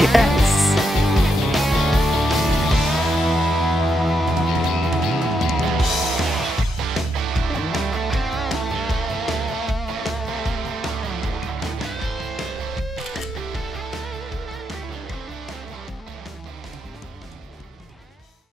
Yeah.